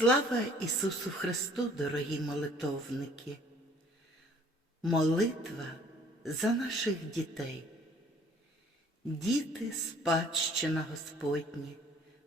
Слава Ісусу Христу, дорогі молитовники! Молитва за наших дітей. Діти спадщина Господні,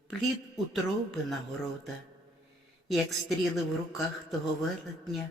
плід утроби нагорода, як стріли в руках того велетня,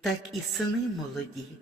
так і сини молоді,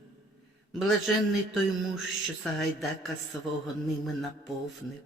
блаженний той муж, що Сагайдака свого ними наповнив,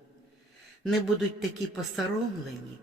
не будуть такі посоромлені,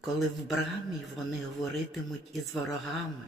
коли в брамі вони говоритимуть із ворогами.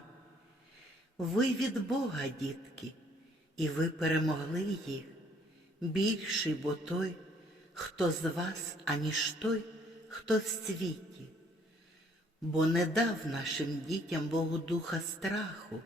Ви від Бога, дітки, і ви перемогли їх, більший, бо той, хто з вас, аніж той, хто в світі, бо не дав нашим дітям Богу духа страху,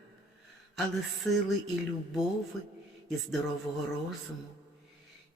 але сили і любови, і здорового розуму.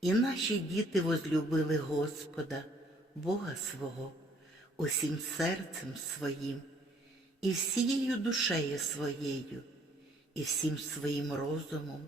І наші діти возлюбили Господа, Бога свого, усім серцем своїм, і всією душею своєю, і всім своїм розумом,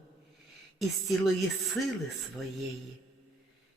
і з цілої сили своєї.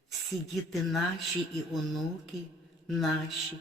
Всі діти наші і онуки наші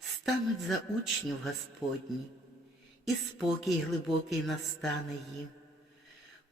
стануть за учнів Господні, і спокій глибокий настане їм.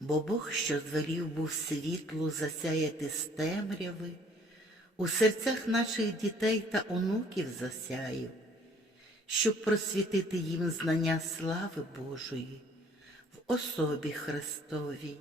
Бо Бог, що звелів був світлу засяяти з темряви, у серцях наших дітей та онуків засяяв, щоб просвітити їм знання слави Божої в особі Христовій.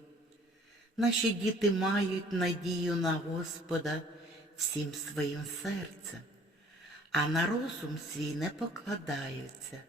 Наші діти мають надію на Господа всім своїм серцем, а на розум свій не покладаються,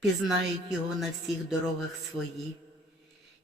пізнають його на всіх дорогах своїх,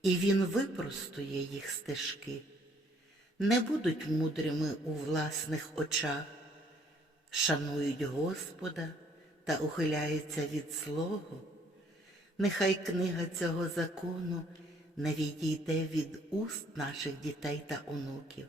і він випростує їх стежки, не будуть мудрими у власних очах, шанують Господа та ухиляються від злого. Нехай книга цього закону не відійде від уст наших дітей та онуків,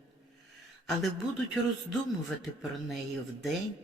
але будуть роздумувати про неї вдень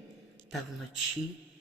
та вночі,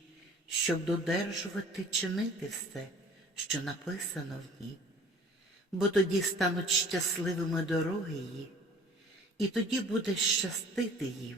щоб додержувати чинити все, що написано в ній, бо тоді стануть щасливими дороги їх, і тоді буде щастити їм.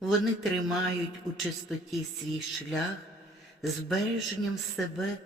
Вони тримають у чистоті свій шлях збереженням себе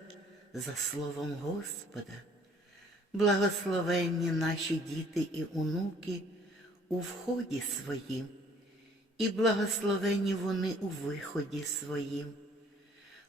за словом Господа. Благословенні наші діти і онуки у вході своїм, і благословенні вони у виході своїм.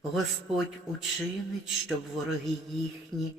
Господь учинить, щоб вороги їхні,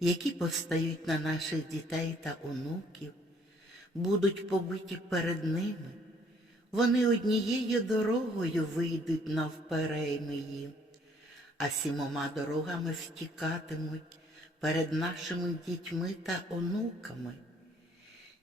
які повстають на наших дітей та онуків, будуть побиті перед ними. Вони однією дорогою вийдуть навперейми їм, а сімома дорогами втікатимуть перед нашими дітьми та онуками.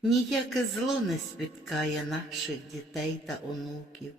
Ніяке зло не спіткає наших дітей та онуків,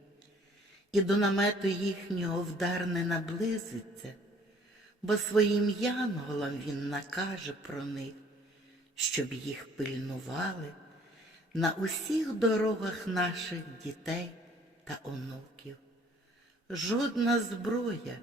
і до намету їхнього вдар не наблизиться, бо своїм янголам він накаже про них, щоб їх пильнували на усіх дорогах наших дітей та онуків. Жодна зброя,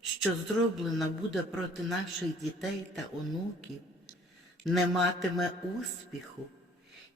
що зроблена буде проти наших дітей та онуків, не матиме успіху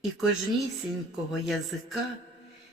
і кожнісінького язика,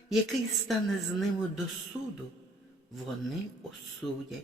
який стане з ними до суду, вони осудять.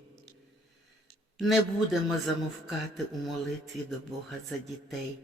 Не будемо замовкати у молитві до Бога за дітей,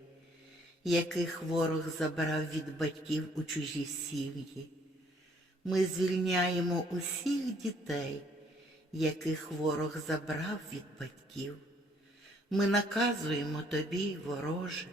яких ворог забрав від батьків у чужі сім'ї. Ми звільняємо усіх дітей, яких ворог забрав від батьків. Ми наказуємо тобі, вороже,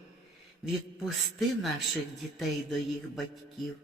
відпусти наших дітей до їх батьків,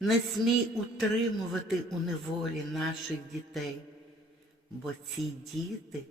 не смій утримувати у неволі наших дітей, бо ці діти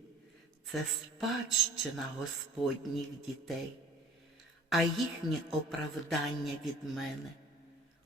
це спадщина Господніх дітей, а їхнє оправдання від мене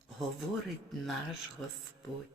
говорить наш Господь.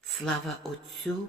Слава Отцю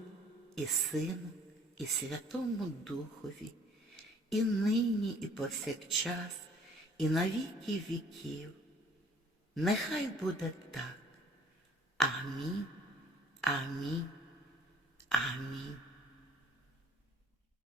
і Сину, і Святому Духові, і нині, і повсякчас, і на віки віків. Нехай буде так. Амінь, амінь, амінь.